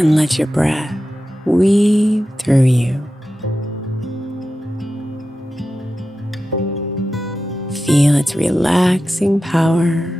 and let your breath weave through you. Feel its relaxing power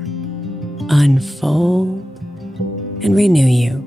unfold and renew you.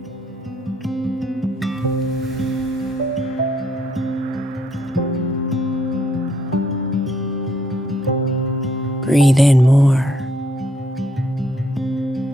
Breathe in more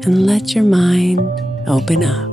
and let your mind open up.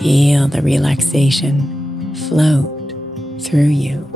Feel the relaxation float through you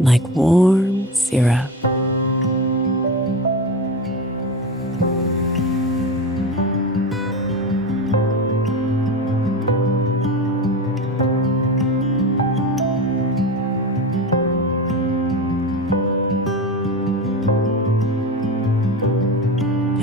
like warm syrup.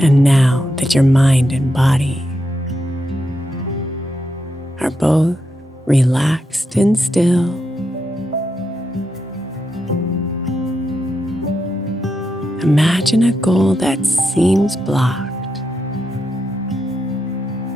And now that your mind and body both relaxed and still. Imagine a goal that seems blocked,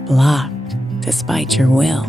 blocked despite your will.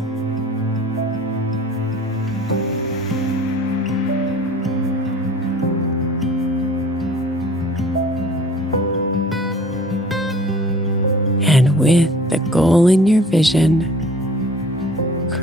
with the goal in your vision,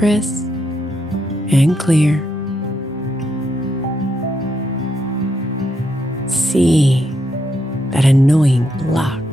crisp and clear. See that annoying block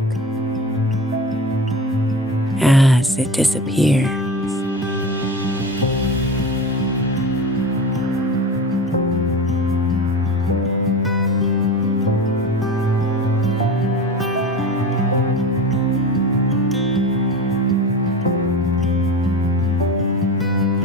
as it disappears.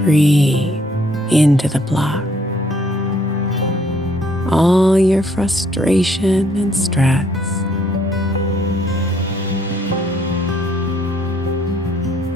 Breathe into the block. All your frustration and stress.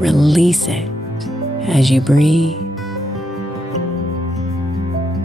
Release it as you breathe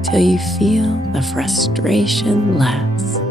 till you feel the frustration less.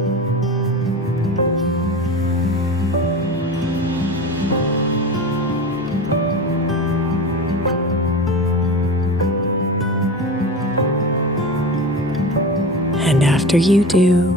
After you do,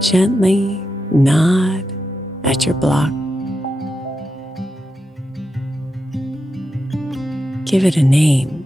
gently nod at your block. Give it a name,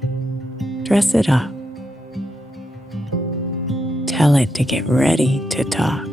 dress it up. Tell it to get ready to talk.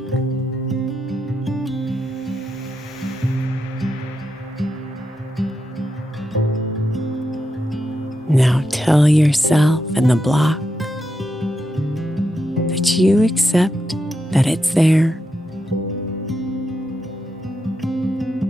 Now tell yourself and the block you accept that it's there.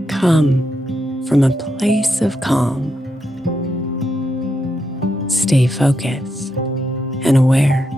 Come from a place of calm. Stay focused and aware.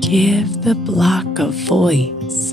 Give the block a voice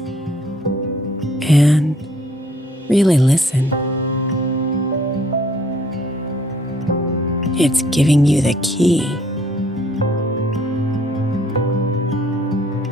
and really listen. It's giving you the key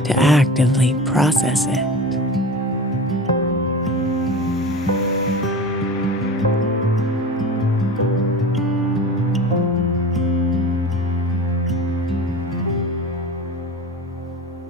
to actively process it.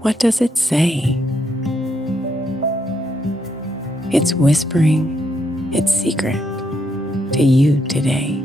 What does it say? It's whispering its secret to you today.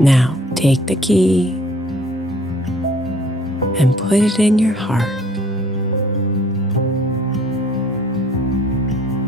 Now take the key and put it in your heart.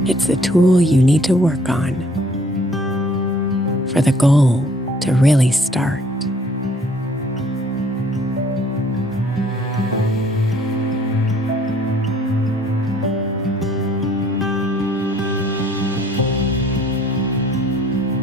It's the tool you need to work on for the goal to really start.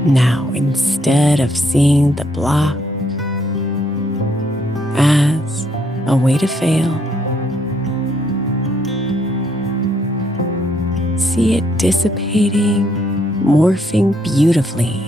Now, instead of seeing the block as a way to fail, see it dissipating, morphing beautifully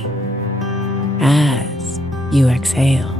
as you exhale.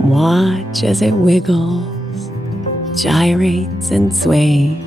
Watch as it wiggles, gyrates, and sways.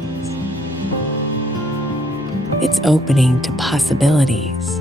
It's opening to possibilities,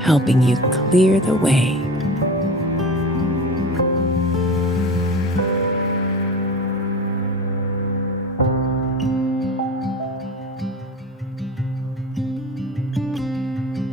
helping you clear the way.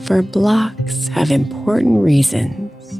For blocks have important reasons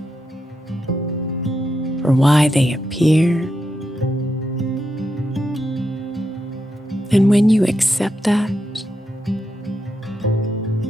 for why they appear. And when you accept that,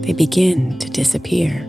they begin to disappear.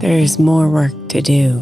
There's more work to do,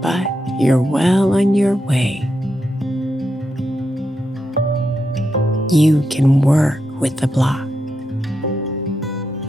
but you're well on your way. You can work with the block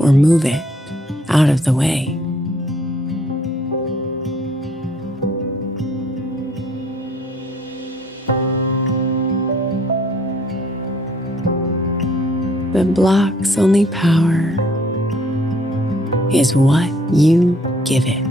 or move it out of the way. The block's only power is what you give it.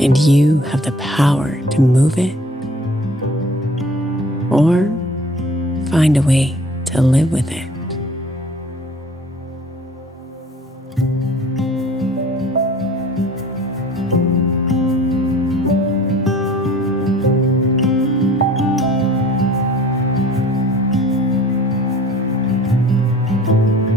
And you have the power to move it or find a way to live with it.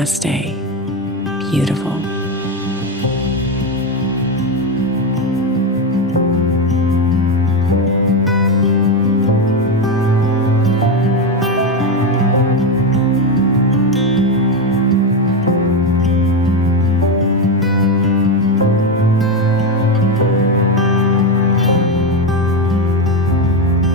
Namaste.